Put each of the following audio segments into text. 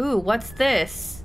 Ooh, what's this?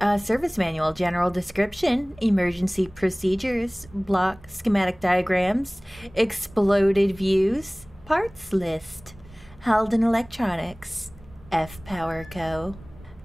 Uh, service manual, general description, emergency procedures, block schematic diagrams, exploded views, parts list, Halden Electronics, F Power Co.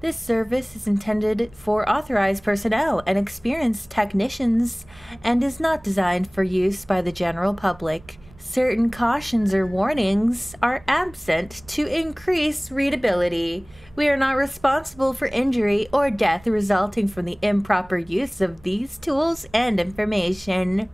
This service is intended for authorized personnel and experienced technicians and is not designed for use by the general public. Certain cautions or warnings are absent to increase readability. We are not responsible for injury or death resulting from the improper use of these tools and information.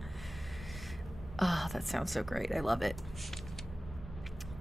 Oh, that sounds so great. I love it.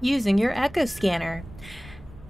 Using your echo scanner.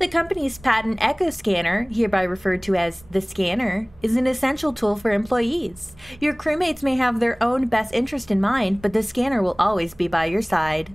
The company's patent Echo Scanner, hereby referred to as the scanner, is an essential tool for employees. Your crewmates may have their own best interest in mind, but the scanner will always be by your side.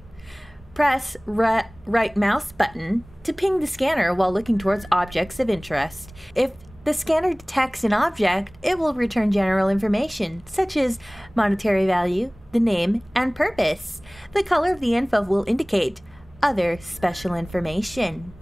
Press ri- right mouse button to ping the scanner while looking towards objects of interest. If the scanner detects an object, it will return general information, such as monetary value, the name, and purpose. The color of the info will indicate other special information.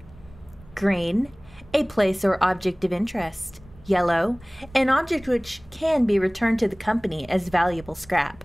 Green, a place or object of interest. Yellow, an object which can be returned to the company as valuable scrap.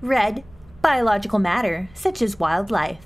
Red, biological matter, such as wildlife.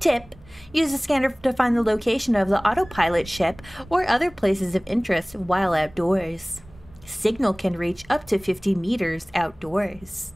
Tip, use the scanner to find the location of the autopilot ship or other places of interest while outdoors. Signal can reach up to 50 meters outdoors.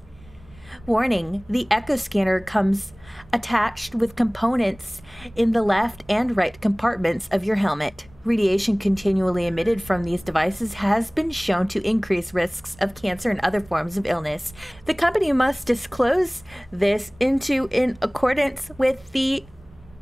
Warning the Echo Scanner comes attached with components in the left and right compartments of your helmet. Radiation continually emitted from these devices has been shown to increase risks of cancer and other forms of illness. The company must disclose this into in accordance with the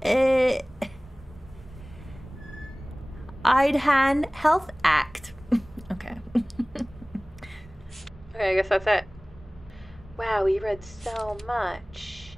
uh, Idhan Health Act. okay. Okay, I guess that's it. Wow, we read so much.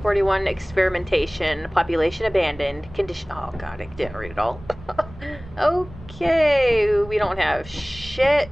41 experimentation, population abandoned, condition. Oh god, I didn't read it all. okay, we don't have shit.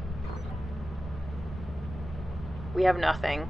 We have nothing.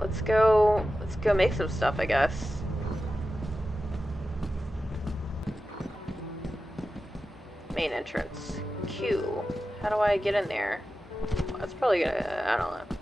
Let's go. Let's go make some stuff, I guess. Main entrance. Q. How do I get in there? That's probably gonna. I don't know.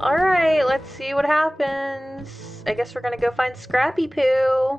Alright, let's see what happens. I guess we're gonna go find Scrappy Poo.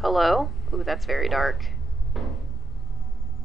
Hello? Ooh, that's very dark.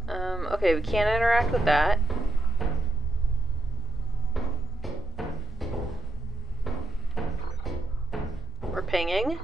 Um, okay, we can't interact with that. We're pinging.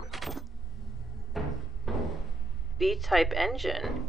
B-type engine.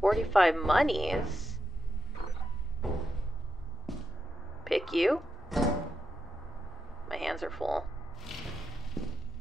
45 monies. Pick you. My hands are full.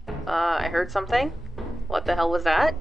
Uh, I heard something. What the hell was that?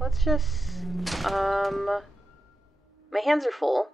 Let's just, um, my hands are full.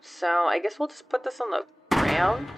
So I guess we'll just put this on the ground.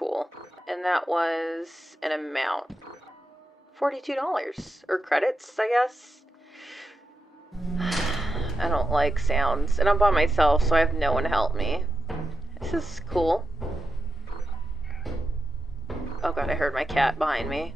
Cool. And that was an amount. $42. Or credits, I guess. I don't like sounds. And I'm by myself, so I have no one to help me. This is cool. Oh god, I heard my cat behind me.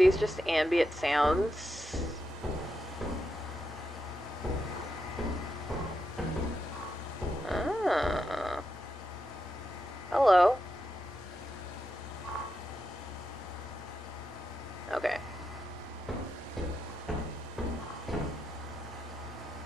These just ambient sounds? Ah. Hello. Okay.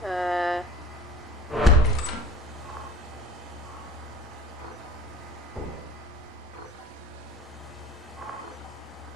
Uh...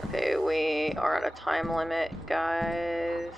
Okay, we are on a time limit, guys.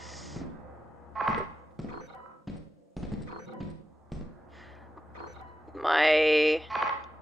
My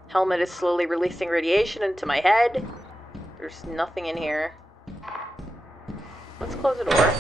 helmet is slowly releasing radiation into my head. There's nothing in here. Let's close the door.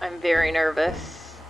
I'm very nervous.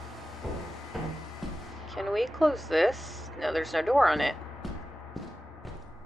Can we close this? No, there's no door on it.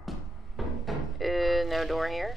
Uh, no door here.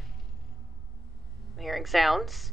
I'm hearing sounds.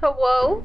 Hello?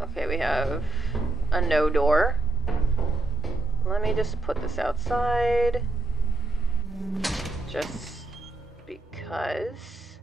Okay, we have a no door. Let me just put this outside. Just because.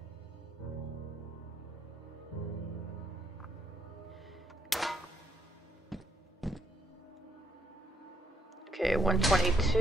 Okay, 122.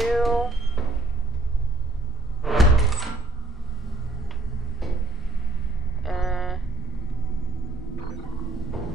Uh,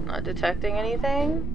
not detecting anything.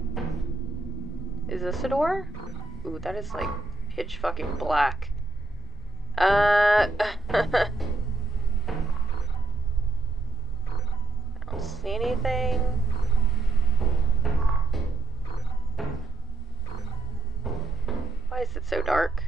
Is this a door? Ooh, that is like pitch fucking black. Uh. I don't see anything. Why is it so dark?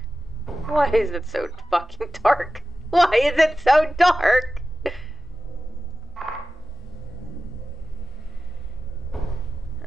Why is it so fucking dark? Why is it so dark?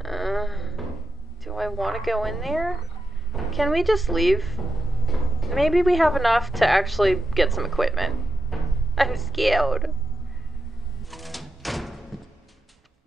Uh, do I want to go in there? Can we just leave? Maybe we have enough to actually get some equipment. I'm scared.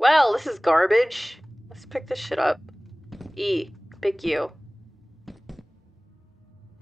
Well, this is garbage. Let's pick this shit up. E. Pick you.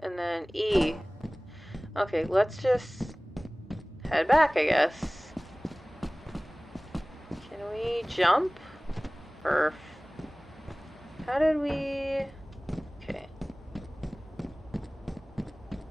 And then E. Okay, let's just head back, I guess. Can we jump? Or how did we... Okay.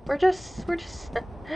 We're just, we're just,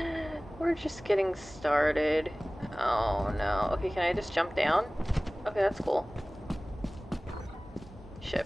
we're just getting started. Oh no. Okay, can I just jump down? Okay, that's cool. Ship.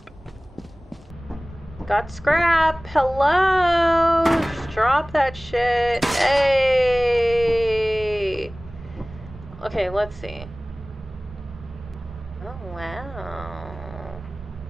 Got scrap! Hello! Just drop that shit. Hey! Okay, let's see. Oh, wow.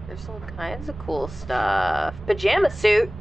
There's all kinds of cool stuff. Pajama suit,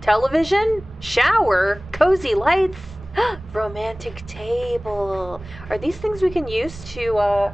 television, shower, cozy lights, romantic table. Are these things we can use to, uh,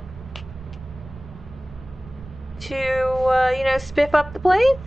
to, uh, you know, spiff up the place?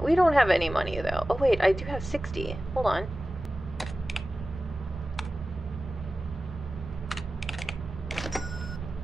We don't have any money though. Oh wait, I do have 60. Hold on.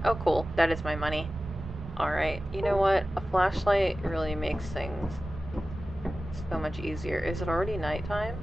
Oh cool, that is my money. Alright, you know what? A flashlight really makes things so much easier. Is it already nighttime?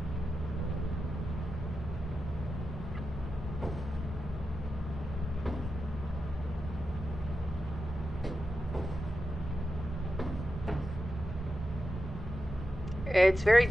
It's very...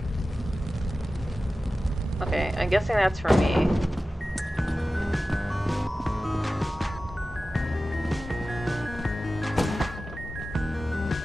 Okay, I'm guessing that's for me.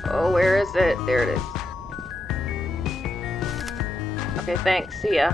Oh, where is it? There it is. Okay, thanks. See ya.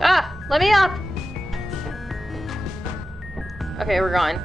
Ah! Let me up! Okay, we're gone.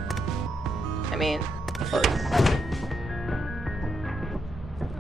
I mean, close.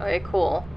Okay, cool.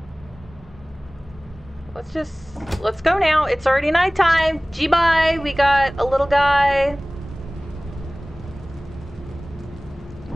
Let's just, let's go now. It's already nighttime. G-bye. We got a little guy.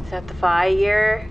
Is that the fire?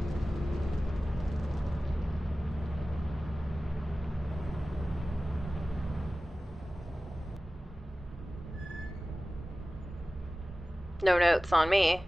No notes on me.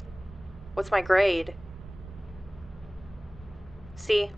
What's my grade? See,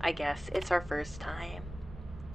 I guess it's our first time.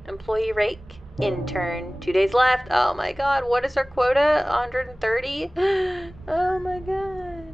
Employee rake, intern, two days left. Oh my god, what is our quota? 130? Oh my god.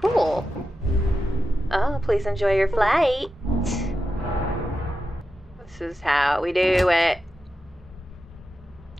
Cool. Oh, please enjoy your flight. This is how we do it.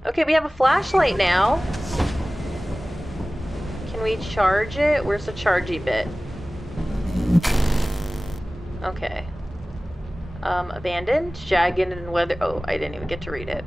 Okay, we have a flashlight now. Can we charge it? Where's the chargy bit? Okay. Um, abandoned, jagged, and weather. Oh, I didn't even get to read it.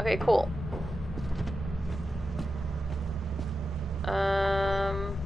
Okay, cool. Um.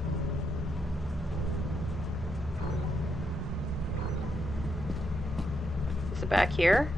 Is it back here?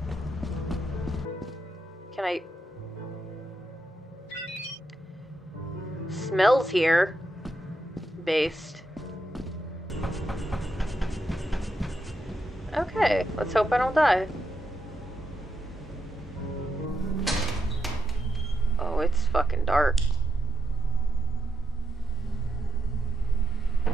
Can I... Smells here. Based. Okay, let's hope I don't die. Oh, it's fucking dark.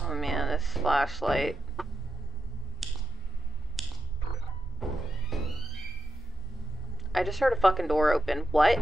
Oh man, this flashlight. I just heard a fucking door open. What?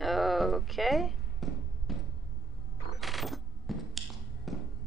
Okay.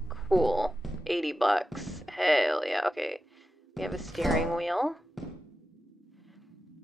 Cool. 80 bucks. Hell yeah. Okay. We have a steering wheel.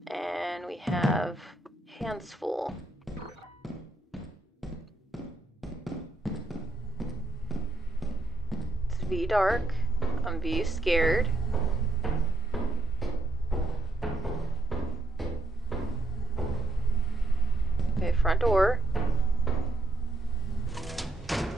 And we have hands full. It's V dark. I'm V scared. Okay, front door.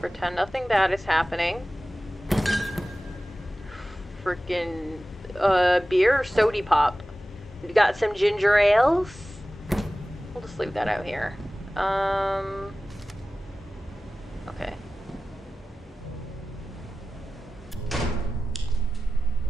Pretend nothing bad is happening. Freaking uh, beer or sody pop. You got some ginger ales? We'll just leave that out here. Um. Okay.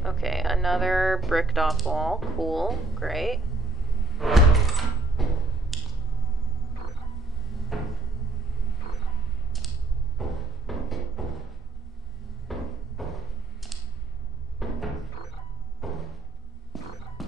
Okay, another bricked off wall. Cool. Great.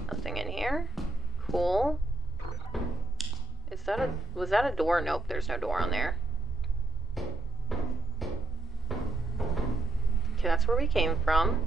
Nothing in here. Cool. Is that a was that a door? Nope, there's no door on there. Okay, that's where we came from.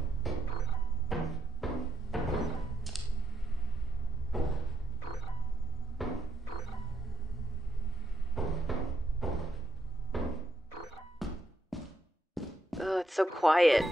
Ugh, it's so quiet.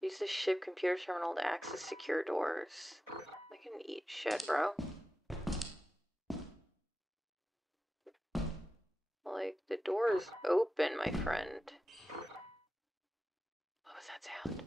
Use the ship computer terminal to access secure doors. I can eat shit, bro. Like, the door is open, my friend. What was that sound?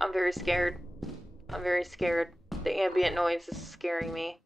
I'm very scared. I'm very scared. The ambient noise is scaring me.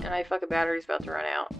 And my fucking battery's about to run out.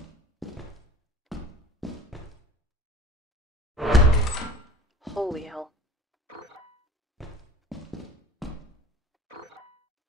Holy hell.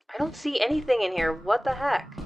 I don't see anything in here. What the heck?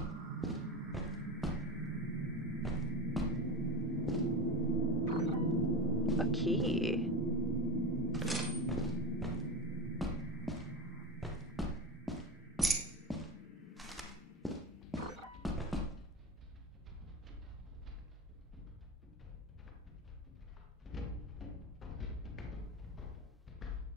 A key.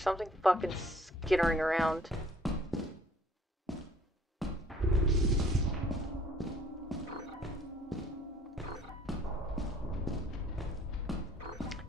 There's something fucking skittering around.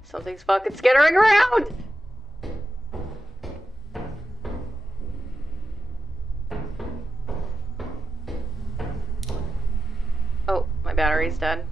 Something's fucking skittering around! Oh, my battery's dead.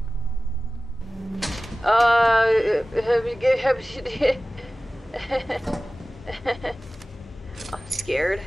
Uh, I'm scared.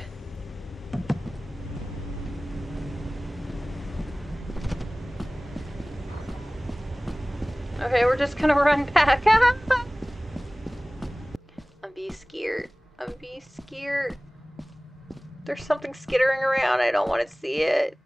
Okay, we're just gonna run back. I'm be scared. I'm be scared. There's something skittering around. I don't want to see it.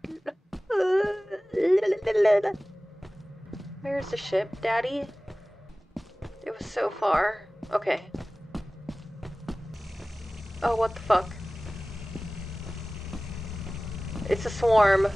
Where's the ship, Daddy? It was so far. Okay. Oh, what the fuck? It's a swarm.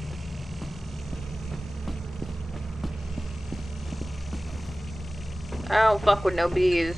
I don't fuck with no bees.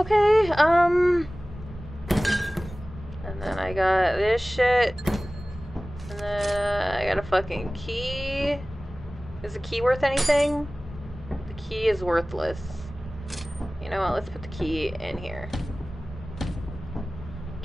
Okay, um... And then I got this shit. And then I got a fucking key. Is the key worth anything? The key is worthless. You know what, let's put the key in here.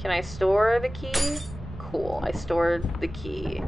Can I store the key? Cool, I stored the key.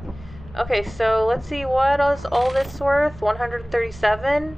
Okay, so let's see, what is all this worth? 137?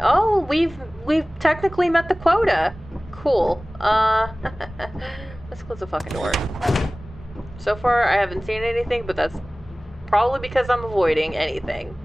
Oh, we've we've technically met the quota. Cool. Uh, let's close the fucking door. So far, I haven't seen anything, but that's probably because I'm avoiding anything.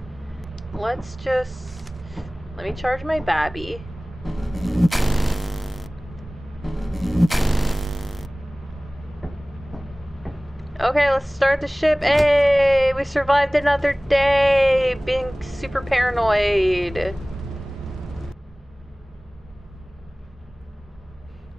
Let's just... Let me charge my babby. Okay, let's start the ship. Hey, we survived another day being super paranoid.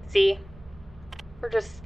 See? We're just,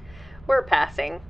we're passing.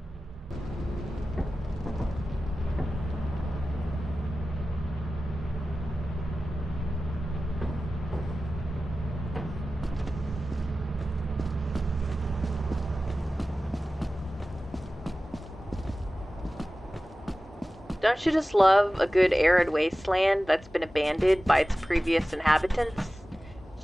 Don't you just love a good arid wasteland that's been abandoned by its previous inhabitants?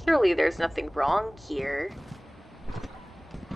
Surely there's nothing wrong here.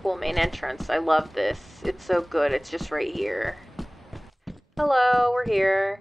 Cool main entrance. I love this. It's so good. It's just right here. Hello, we're here.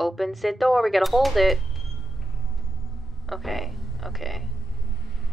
Opens the door. We gotta hold it. Okay, okay.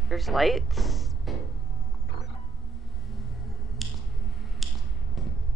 There's lights.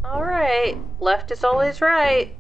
Alright. Left is always right.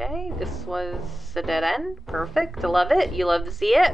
Okay, this was a dead end. Perfect. I love it. You love to see it.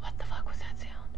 What the fuck was that sound?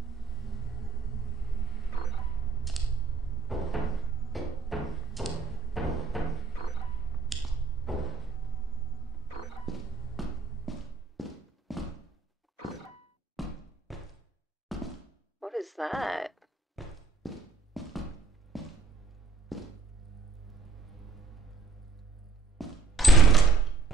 What is that?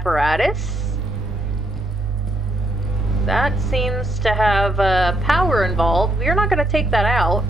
Apparatus? That seems to have uh, power involved. We're not going to take that out.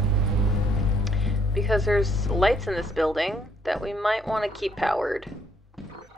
Because there's lights in this building that we might want to keep powered.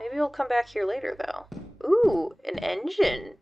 Maybe we'll come back here later, though. Ooh, an engine.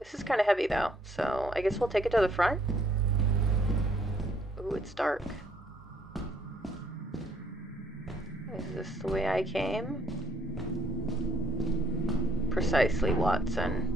This is kind of heavy, though. So I guess we'll take it to the front. Ooh, it's dark. Is this the way I came? Precisely, Watson.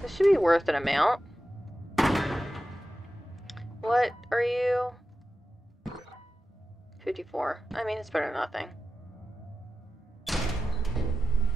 This should be worth an amount. What are you? 54. I mean, it's better than nothing.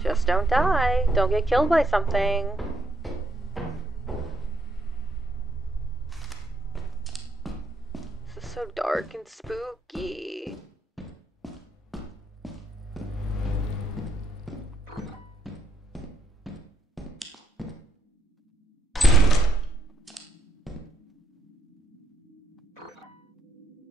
Just don't die. Don't get killed by something. This is so dark and spooky.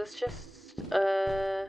This just, uh...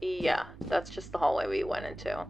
Yeah, that's just the hallway we went into.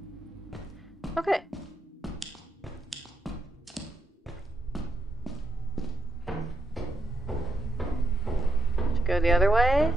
Okay. To go the other way.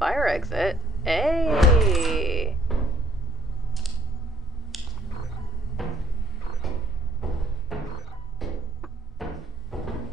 Fire exit. Hey!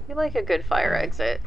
You like a good fire exit.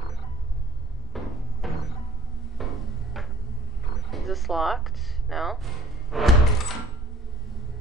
Is this locked? No?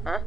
Huh?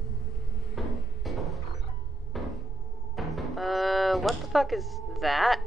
Uh, what the fuck is that?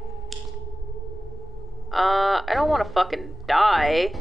Uh, I don't want to fucking die.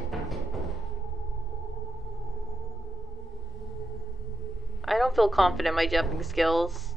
I don't feel confident in my jumping skills.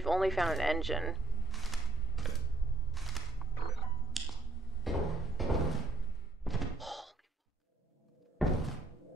we've only found an engine.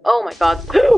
Oh my god.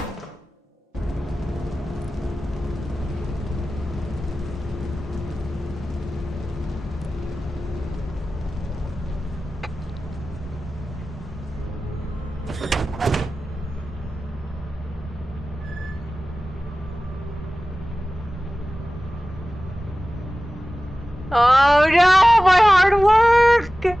oh,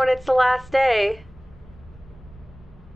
and it's the last day.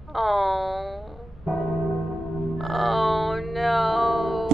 Oh. Oh no.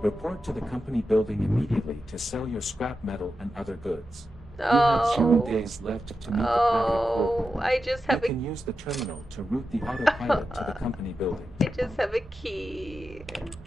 Report to the company building immediately to sell your scrap metal and other goods. You have Oh. days left to meet the Oh, quota. I just You have a can use the terminal to route the autopilot to the company building. I just have a key.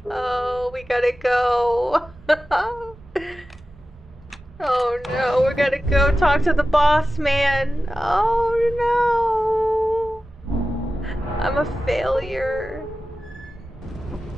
Oh, we gotta go. oh no, we gotta go talk to the boss man. Oh no. I'm a failure.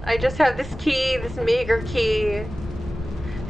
I just have this key, this meager key.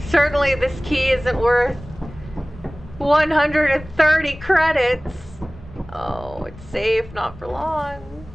Certainly, this key isn't worth 130 credits. Oh, it's safe, not for long.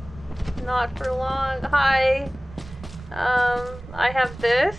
Not for long. Hi. Um, I have this.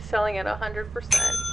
Selling at 100%.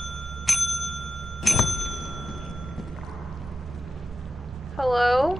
Hello?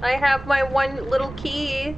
I have my one little key.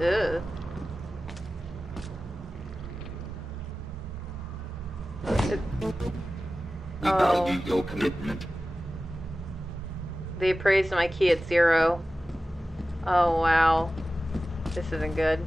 Ugh. It- We Oh. value your commitment. They appraised my key at zero. Oh wow. This isn't good.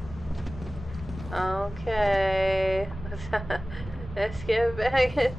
Okay. Let's get back.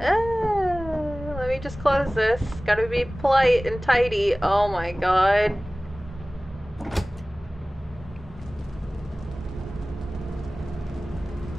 ah, let me just close this. Gotta be polite and tidy. Oh my god.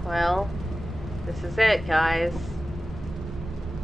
Well, this is it, guys.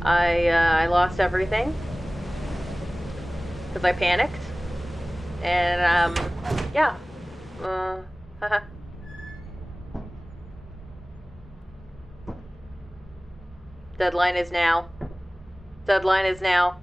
I uh, I lost everything because I panicked, and um, yeah, uh, haha. Deadline is now. Deadline is now.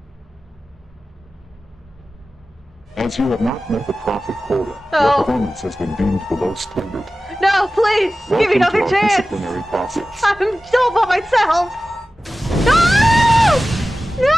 As you have not met the profit quota, Oh. your performance has been deemed below standard. No, please give me another chance. disciplinary process. I'm still by myself. No!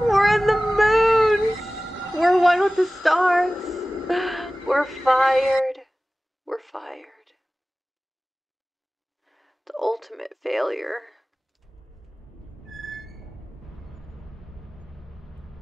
We're in the moon. We're one with the stars. We're fired. We're fired. The ultimate failure.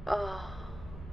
Oh,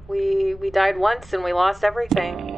we we died once and we lost everything.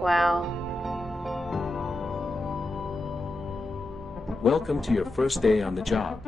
Wow. Welcome to your first day on the job.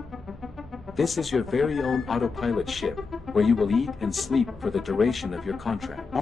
This is your very own autopilot ship, where you will eat and sleep for the duration of your contract.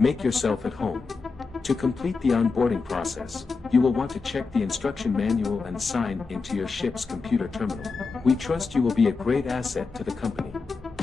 Make yourself at home. To complete the onboarding process, you will want to check the instruction manual and sign into your ship's computer terminal. We trust you will be a great asset to the company.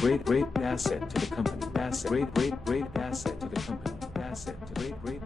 Great, great asset to the company. Asset, great, great, great asset to the company. Asset, great, great.